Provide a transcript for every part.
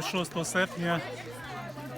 26 серпня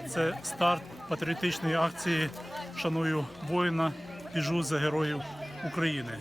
це старт патріотичної акції Шаную воїна, біжу за героїв України.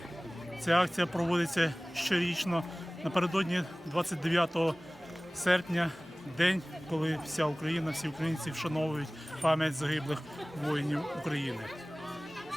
Ця акція проводиться щорічно напередодні 29 серпня, день, коли вся Україна, всі українці вшановують пам'ять загиблих воїнів України.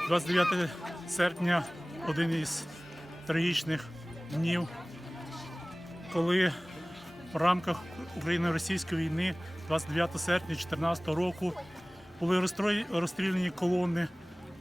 29 серпня один із трагічних днів, коли в рамках Україно-російської війни 29 серпня 2014 року були розстріляні колони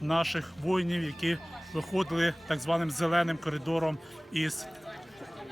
наших воїнів, які виходили так званим зеленим коридором із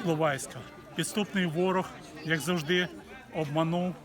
Іловайська. Підступний ворог, як завжди, обманув,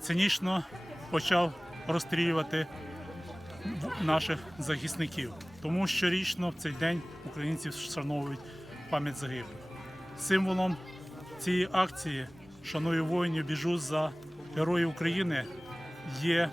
цинічно почав розстрілювати наших захисників. Тому щорічно в цей день українці вшановують пам'ять загиблих. Символом цієї акції Шаную воїнів, біжу за героїв України є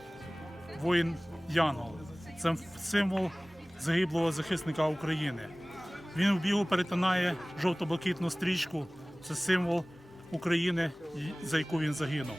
воїн Янгол. Це символ загиблого захисника України. Він у бігу перетинає жовто-блакитну стрічку. Це символ України, за яку він загинув.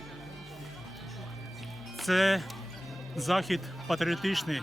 Це захід патріотичний,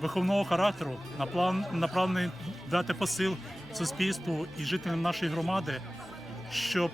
виховного характеру, направлений дати посил суспільству і жителям нашої громади, щоб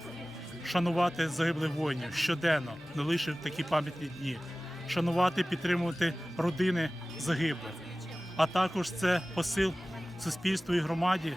шанувати загиблих воїнів щоденно, не лише в такі пам'ятні дні, шанувати, підтримувати родини загиблих. А також це посил суспільству і громаді,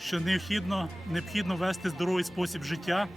що необхідно, необхідно вести здоровий спосіб життя,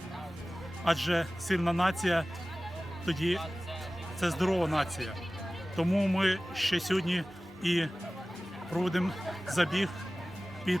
адже сильна нація тоді це здорова нація. Тому ми ще сьогодні і проводимо забіг під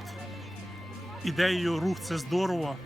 ідеєю Рух це здорово,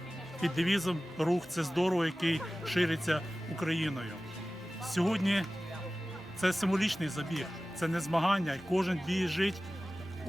під девізом Рух це здорово, який шириться Україною. Сьогодні це символічний забіг, це не змагання, і кожен біжить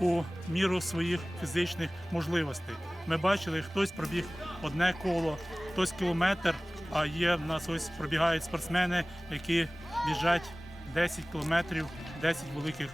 у міру своїх фізичних можливостей. Ми бачили, хтось пробіг одне коло, хтось кілометр, а є в нас ось пробігають спортсмени, які біжать 10 кілометрів, 10 великих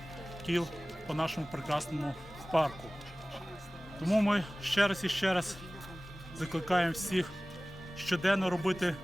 кіл по нашому прекрасному парку. Тому ми ще раз і ще раз закликаємо всіх щоденно робити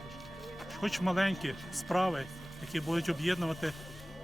хоч маленькі справи, які будуть об'єднувати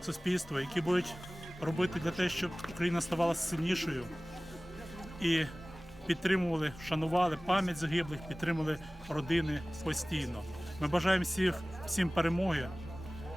суспільство, які будуть робити для того, щоб Україна ставала сильнішою і підтримували, шанували пам'ять загиблих, підтримували родини постійно. Ми бажаємо всіх, всім перемоги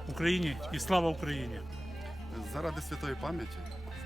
Україні і слава Україні! Заради святої пам'яті,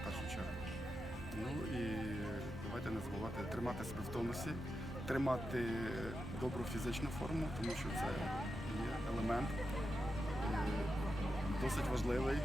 в першу чергу. Ну і давайте не забувати тримати себе в тонусі, тримати добру фізичну форму, тому що це є елемент е, досить важливий е,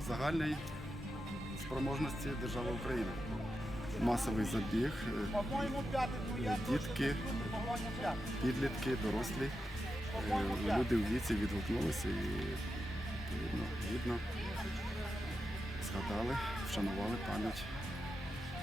в загальній спроможності держави України. Масовий забіг, е, дітки, підлітки, дорослі, е, люди в віці відгукнулися і відповідно гідно згадали, вшанували пам'ять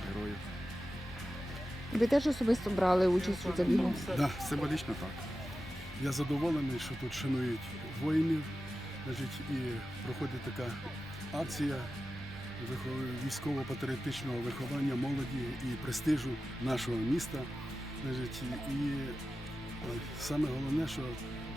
героїв. Ви теж особисто брали участь у забігу? Да, Символічно так. я задоволений, що тут шанують воїнів. Значить, і проходить така акція військово-патріотичного виховання молоді і престижу нашого міста. Значить, і саме головне, що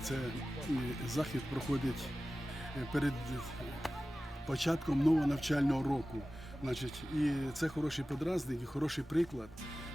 це захід проходить перед початком нового навчального року. Значить, і це хороший подразник і хороший приклад.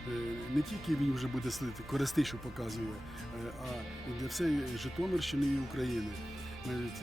Е, Не тільки він вже буде користи, що показує, е, а для всієї Житомирщини і України.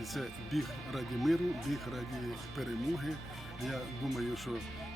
Це біг раді миру, біг раді перемоги. Я думаю, що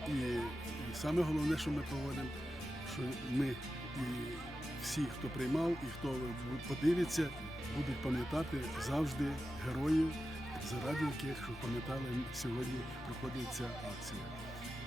і, і саме головне, що ми проводимо, що ми і всі, хто приймав, і хто подивиться, будуть пам'ятати завжди героїв, заради яких, щоб пам'ятали, сьогодні проходить ця акція.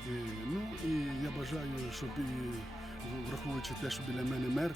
Е, Ну і я бажаю, щоб і враховуючи те, що біля мене мер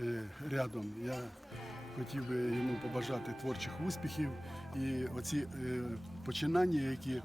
е, рядом, я хотів би йому побажати творчих успіхів і оці е, починання, які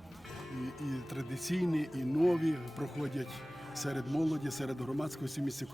і, традиційні, і нові проходять серед молоді, серед громадськості в місті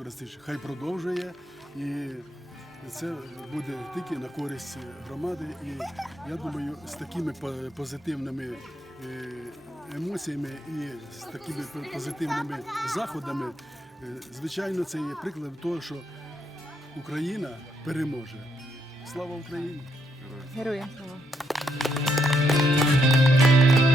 Хай продовжує і це буде тільки на користь громади. І я думаю, з такими позитивними е, емоціями і з такими позитивними заходами, звичайно, це є приклад того, що Україна переможе. Слава Україні! Героям Героям слава.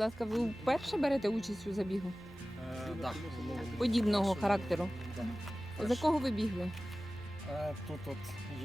Ласка, ви вперше берете участь у забігу Е, да. подібного характеру? Да. За кого ви бігли? Е, Тут от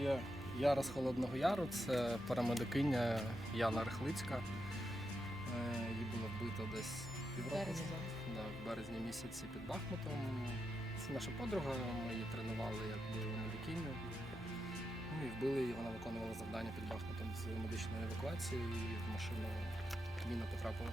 є Яра з Холодного Яру, це парамедикиня Яна Рихлицька. Е, Її було вбито десь півроку да, в березні місяці під Бахмутом. Це наша подруга, ми її тренували як бойову медикиню. Ну і вбили її, вона виконувала завдання під Бахмутом з медичної евакуації і в машину міна потрапила.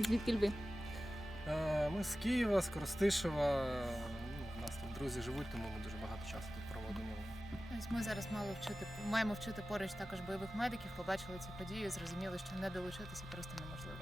Звідки ви? Е, Ми з Києва, з Коростишева. Ну, у нас тут друзі живуть, тому ми дуже багато часу тут проводимо. Ось ми зараз мали вчити, маємо вчити поруч також бойових медиків, побачили цю подію, зрозуміли, що не долучитися просто неможливо.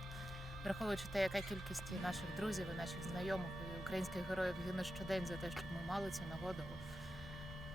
Враховуючи те, яка кількість і наших друзів, і наших знайомих, і українських героїв гине щодень за те, щоб ми мали цю нагоду.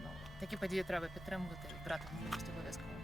Ну, такі події треба підтримувати і брати участь обов'язково.